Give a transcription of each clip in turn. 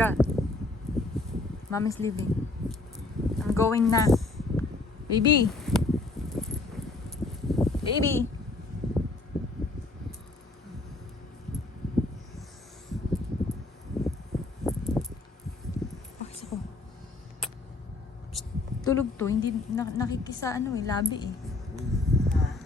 Irka. Mommy's leaving. I'm going na. Baby. Baby. Bakit ako? Tulog to. Hindi na, nakikisa ano eh. Labi eh.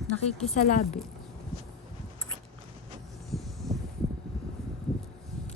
Nakikisa labi.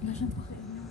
Wala siyang pakialam.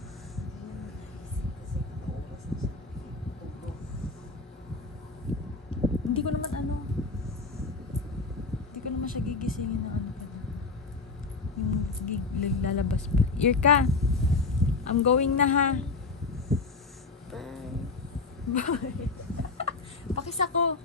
Hindi ko naman ano. Hindi gigisingin ng ano. Yung gig, lalabas pa. Irka! I'm going na ha. Bye. Pakis ako.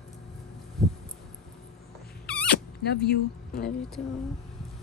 Love you. Love you too.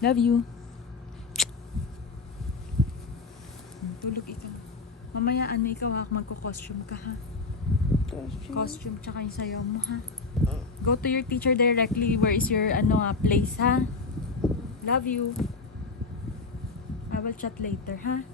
Love you. Tulog ikaw. Mamaya ano ikaw ha, magko-costume ka ha. Costume tsaka yung sayo mo ha. Go to your teacher directly. Where is your ano ha, place ha? Love you. I will chat later ha.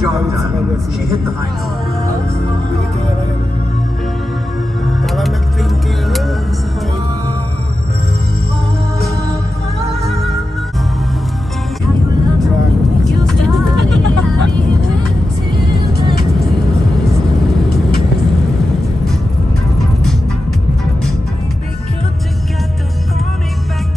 jogged on. She hit the high note.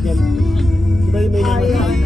Yan. Di ba yung may namatay?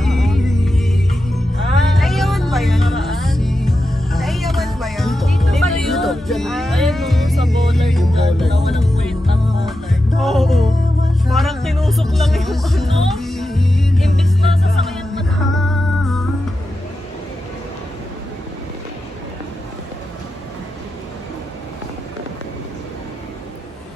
Ayawan ba yan? Ayawan ba yan? Dito ba yun? Dito, dyan. Ayun sa bowler yung dalawa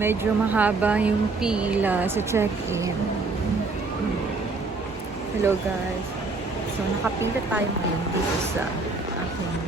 Medyo mahaba yung pila sa check-in. Hello guys. So nakapila tayo ngayon dito sa aking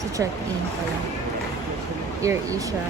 sa check-in pala. Air Asia.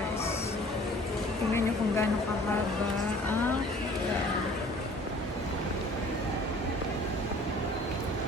Guys, tingnan niyo kung gaano kahaba ang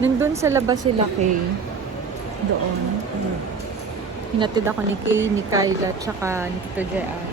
Nandun sa labas sila kay doon. Hinatid ako ni Kay, ni Kyla, tsaka ni Tito JR.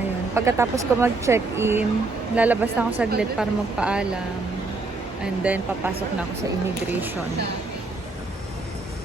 Ayun. Pagkatapos ko mag-check-in, lalabas na ako saglit para magpaalam. And then, papasok na ako sa immigration.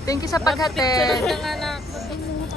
Thank you sa paghatid.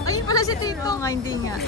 Ayun pala si Tito. Nga, hindi nga.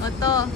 Oto.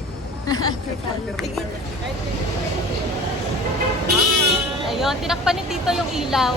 Ayun, tinakpan ni Tito yung ilaw.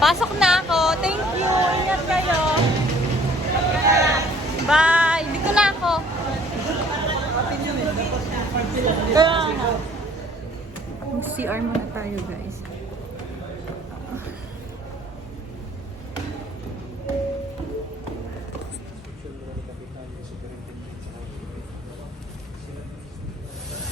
Pasok na ako. Thank you. Ingat kayo. Bye! Dito na ako. Kaya nga. CR muna tayo guys.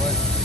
what?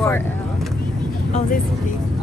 olha Uh, oh, this is big.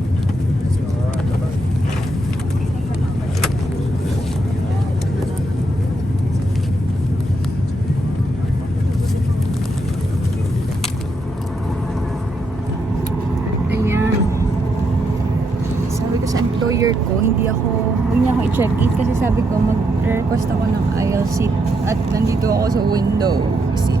Hindi ako, huwag niya ako i-check-in kasi sabi ko, mag-request ako ng aisle seat at nandito ako sa window seat.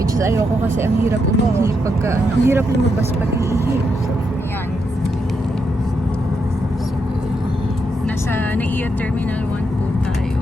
Which is ayoko kasi ang hirap umihi pagka, ang hirap lumabas pag iihi. So, ayan. So, nasa NAIA Terminal 1 po tayo.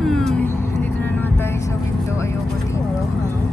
Hmm, nandito na naman tayo sa window. Ayoko dito.